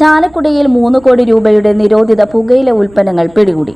ചാലക്കുടിയിൽ മൂന്ന് കോടി രൂപയുടെ നിരോധിത പുകയില ഉൽപ്പന്നങ്ങൾ പിടികൂടി.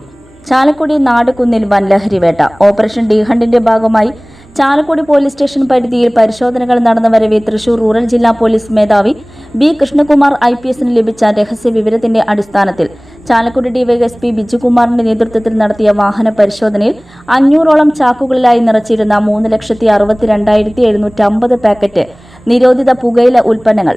ചാലക്കുടി നാടുകുന്നിൽ വൻ ലഹരിവേട്ട. ഓപ്പറേഷൻ ഡി ഹണ്ടിന്റെ ഭാഗമായി ചാലക്കുടി പോലീസ് സ്റ്റേഷൻ പരിധിയിൽ പരിശോധനകൾ നടന്നു വരവെ തൃശൂർ റൂറൽ ജില്ലാ പോലീസ് മേധാവി ബി കൃഷ്ണകുമാർ ഐ പി എസിന് ലഭിച്ച രഹസ്യ വിവരത്തിന്റെ അടിസ്ഥാനത്തിൽ ചാലക്കുടി ഡിവൈഎസ്പി ബിജുകുമാറിന്റെ നേതൃത്വത്തിൽ നടത്തിയ വാഹന പരിശോധനയിൽ അഞ്ഞൂറോളം ചാക്കുകളിലായി നിറച്ചിരുന്ന മൂന്ന് ലക്ഷത്തി അറുപത്തിരണ്ടായിരത്തി എഴുന്നൂറ്റി അമ്പത് പാക്കറ്റ് നിരോധിത പുകയില ഉൽപ്പന്നങ്ങൾ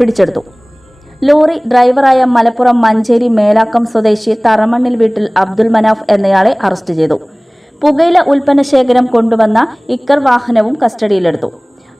പിടിച്ചെടുത്തു. ലോറി ഡ്രൈവറായ മലപ്പുറം മഞ്ചേരി മേലാക്കം സ്വദേശി തറമണ്ണിൽ വീട്ടിൽ അബ്ദുൽ മനാഫ് എന്നയാളെ അറസ്റ്റ് ചെയ്തു. പുകയില ഉൽപ്പന്ന ശേഖരം കൊണ്ടുവന്ന ഇക്കർ വാഹനവും കസ്റ്റഡിയിലെടുത്തു.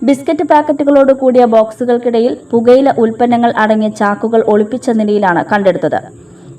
ബിസ്ക്കറ്റ് പാക്കറ്റുകളോട് കൂടിയ ബോക്സുകൾക്കിടയിൽ പുകയില ഉൽപ്പന്നങ്ങൾ അടങ്ങിയ ചാക്കുകൾ ഒളിപ്പിച്ച നിലയിലാണ് കണ്ടെടുത്തത്.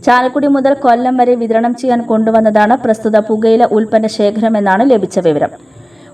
ചാലക്കുടി മുതൽ കൊല്ലം വരെ വിതരണം ചെയ്യാൻ കൊണ്ടുവന്നതാണ് പ്രസ്തുത പുകയില ഉൽപ്പന്ന ശേഖരമെന്നാണ് ലഭിച്ച വിവരം.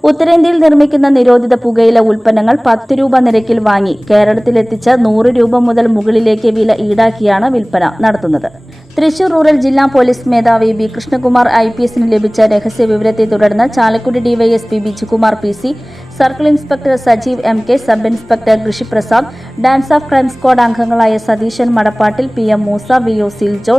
ഉത്തരേന്ത്യയിൽ നിർമ്മിക്കുന്ന നിരോധിത പുകയില ഉൽപ്പന്നങ്ങൾ പത്ത് രൂപ നിരക്കിൽ വാങ്ങി കേരളത്തിലെത്തിച്ച് നൂറ് രൂപ മുതൽ മുകളിലേക്ക് വില ഈടാക്കിയാണ് വിൽപ്പന നടത്തുന്നത്. തൃശൂർ റൂറൽ ജില്ലാ പോലീസ് മേധാവി ബി കൃഷ്ണകുമാർ ഐ പി എസിന് ലഭിച്ച രഹസ്യ വിവരത്തെ തുടർന്ന് Chalakudy DYSP Bijukumar P C circle inspector Sajeev M K sub inspector Krishiprasad DANSAF crime squad അംഗങ്ങളായ Satheesan Madappattil P M Moosa V O Siljo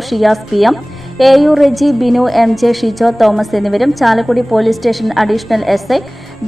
Shiyas P M A U Reji Binu M J Shijo Thomas എന്നിവരും Chalakudy police station additional S I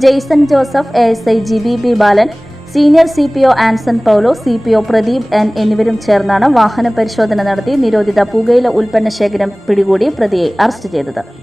Jaison Joseph A S I G B B Balan senior C P O Anson Paulo C P O Pradeep N എന്നിവരും ചേർന്നാണ് വാഹന പരിശോധന നടത്തി നിരോധിത പുകയില ഉൽപ്പന്ന ശേഖരം പിടികൂടി പ്രതിയെ അറസ്റ്റ് ചെയ്തത്.